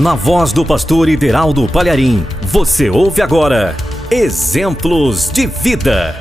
Na voz do pastor Ideraldo Palharim, você ouve agora Exemplos de Vida.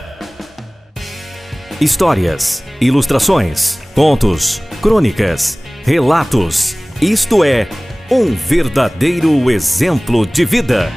Histórias, ilustrações, contos, crônicas, relatos. Isto é, um verdadeiro exemplo de vida.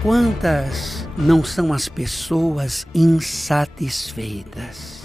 Quantas não são as pessoas insatisfeitas?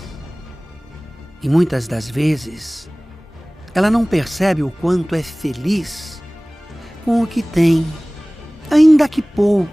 E muitas das vezes ela não percebe o quanto é feliz com o que tem, ainda que pouco,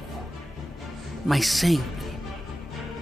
mas sempre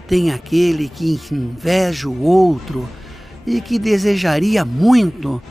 tem aquele que inveja o outro e que desejaria muito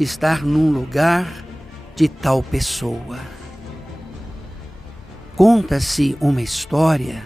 estar num lugar de tal pessoa. Conta-se uma história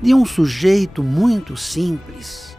de um sujeito muito simples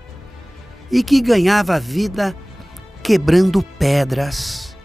e que ganhava a vida quebrando pedras.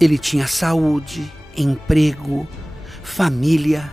Ele tinha saúde, emprego, família,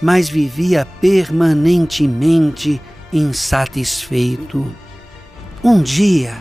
mas vivia permanentemente insatisfeito. Um dia,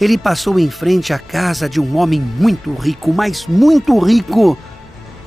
ele passou em frente à casa de um homem muito rico, mas muito rico,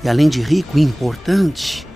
e além de rico, importante.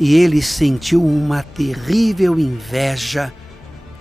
E ele sentiu uma terrível inveja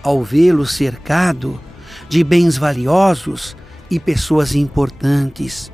ao vê-lo cercado de bens valiosos e pessoas importantes.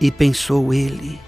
E pensou ele: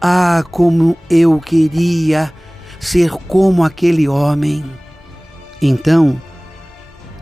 Ah, como eu queria ser como aquele homem. Então,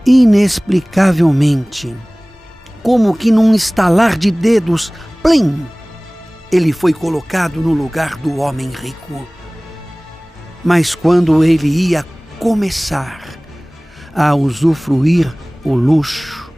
inexplicavelmente, como que num estalar de dedos, plim, ele foi colocado no lugar do homem rico. Mas quando ele ia começar a usufruir o luxo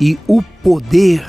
e o poder.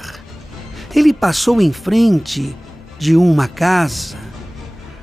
Ele passou em frente de uma casa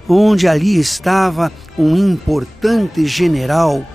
onde ali estava um importante general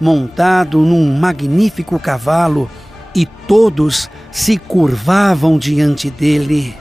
montado num magnífico cavalo e todos se curvavam diante dele.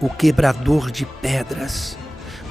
O quebrador de pedras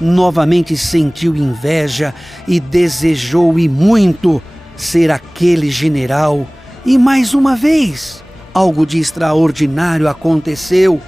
novamente sentiu inveja e desejou e muito ser aquele general. E mais uma vez, algo de extraordinário aconteceu.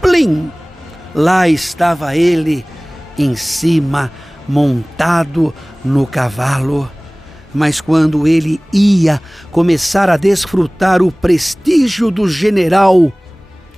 Plim! Lá estava ele, em cima, montado no cavalo. Mas quando ele ia começar a desfrutar o prestígio do general,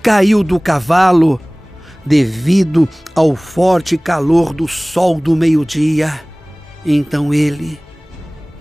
caiu do cavalo devido ao forte calor do sol do meio-dia. Então ele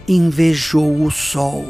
invejou o sol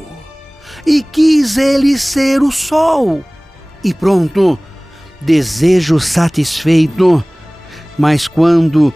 e quis ele ser o sol. E pronto, desejo satisfeito. Mas quando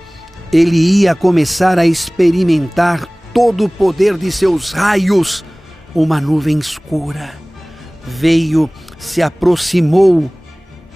ele ia começar a experimentar todo o poder de seus raios, uma nuvem escura veio, se aproximou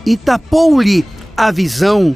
e tapou-lhe a visão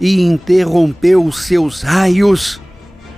e interrompeu os seus raios.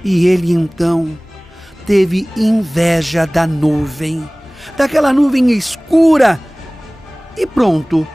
E ele então teve inveja da nuvem, daquela nuvem escura. E pronto,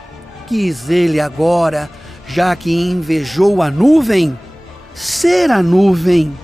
quis ele agora, já que invejou a nuvem, ser a nuvem.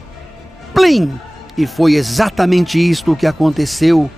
Plim! E foi exatamente isto que aconteceu.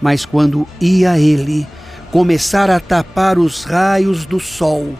Mas quando ia ele começar a tapar os raios do sol,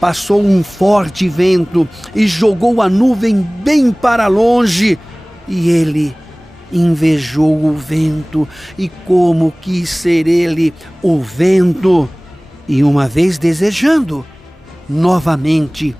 passou um forte vento e jogou a nuvem bem para longe, e ele invejou o vento e como quis ser ele o vento. E uma vez desejando, novamente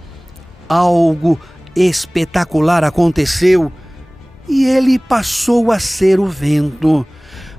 algo espetacular aconteceu e ele passou a ser o vento.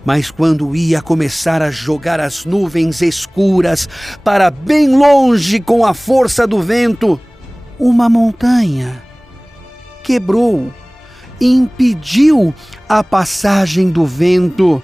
Mas quando ia começar a jogar as nuvens escuras para bem longe com a força do vento, uma montanha quebrou impediu a passagem do vento,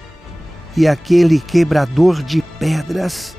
e aquele quebrador de pedras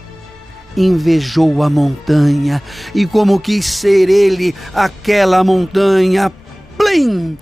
invejou a montanha, e como quis ser ele aquela montanha, plim!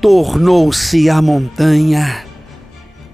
Tornou-se a montanha.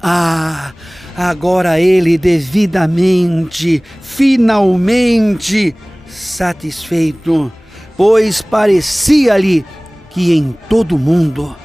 Ah, agora ele devidamente, finalmente satisfeito, pois parecia-lhe que em todo o mundo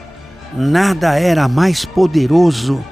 nada era mais poderoso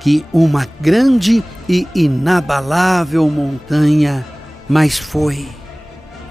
que uma grande e inabalável montanha, mas foi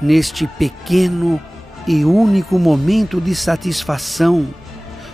neste pequeno e único momento de satisfação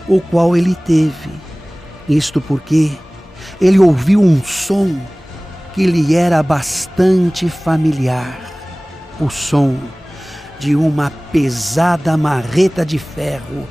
o qual ele teve. Isto porque ele ouviu um som que lhe era bastante familiar, o som de uma pesada marreta de ferro,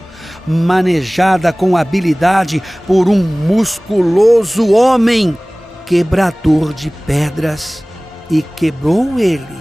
manejada com habilidade por um musculoso homem, quebrador de pedras, e quebrou ele,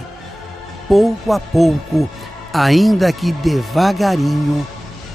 pouco a pouco, ainda que devagarinho,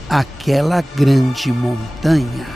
aquela grande montanha.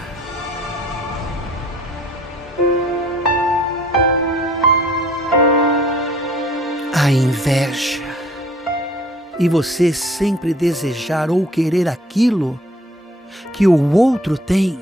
A inveja e você sempre desejar ou querer aquilo que o outro tem,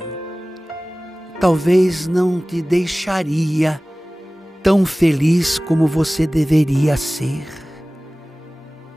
talvez não te deixaria tão feliz como você deveria ser.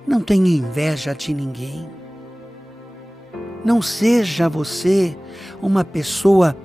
Não tenha inveja de ninguém. Não seja você uma pessoa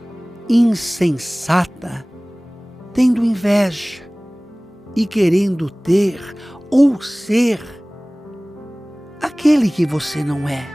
insensata, tendo inveja e querendo ter ou ser aquele que você não é.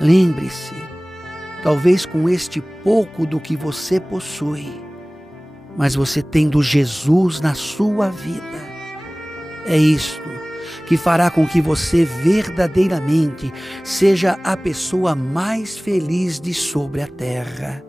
Lembre-se, talvez com este pouco do que você possui, mas você tendo Jesus na sua vida. É isto que fará com que você verdadeiramente seja a pessoa mais feliz de sobre a terra.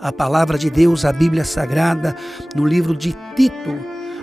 A palavra de Deus, a Bíblia Sagrada, no livro de Tito,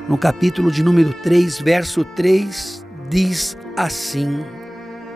no capítulo de número 3, verso 3, diz assim: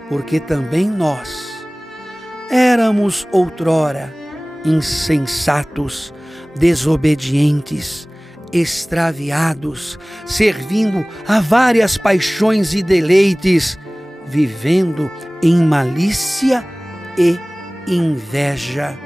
Porque também nós éramos outrora insensatos, desobedientes, extraviados, servindo a várias paixões e deleites, vivendo em malícia e inveja,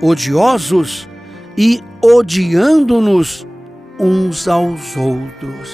odiosos e odiando-nos uns aos outros.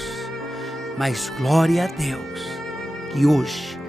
Mas glória a Deus que hoje,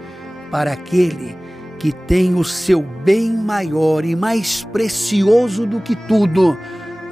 para aquele que tem o seu bem maior e mais precioso do que tudo,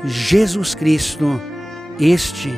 Jesus Cristo, este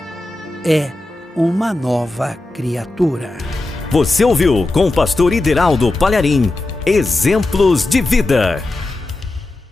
é uma nova criatura. Você ouviu com o pastor Ideraldo Palharim, Exemplos de Vida.